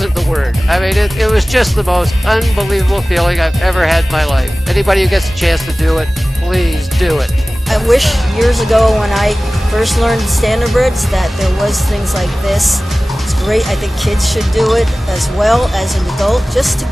isn't the word. I mean, it, it was just the most unbelievable feeling I've ever had in my life. Anybody who gets a chance to do it, please do it. I wish years ago when I first learned standardbreds that there was things like this. It's great. I think kids should do it as well as an adult, just to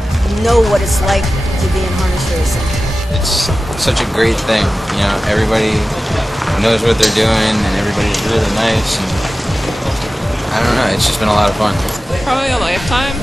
know what it's like to be in harness racing. It's such a great thing. You know, everybody knows what they're doing, and everybody's really nice. And I don't know. It's just been a lot of fun. Probably a lifetime,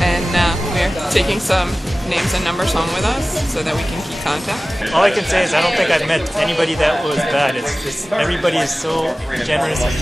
and uh, we're taking some names and numbers home with us so that we can keep contact. All I can say is I don't think I've met anybody that was bad. It's just everybody is so generous and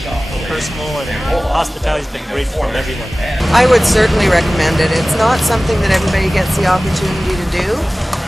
personal, and hospitality's been great from everyone. I would certainly recommend it. It's not something that everybody gets the opportunity to do.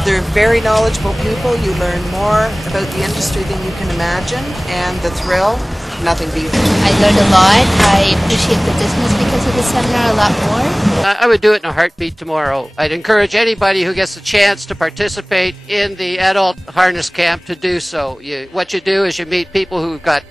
They're very knowledgeable people. You learn more about the industry than you can imagine, and the thrill, nothing. I learned a lot. I appreciate the business because of the seminar a lot more. I would do it in a heartbeat tomorrow. I'd encourage anybody who gets a chance to participate in the adult harness camp to do so. You, what you do is you meet people who've got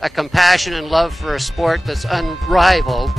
a compassion and love for a sport that's unrivaled.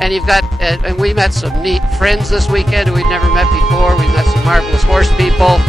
And you've got, and we met some neat friends this weekend who we'd never met before. We met some marvelous horse people.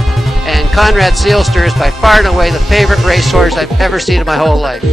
And Conrad Seelster is by far and away the favorite racehorse I've ever seen in my whole life.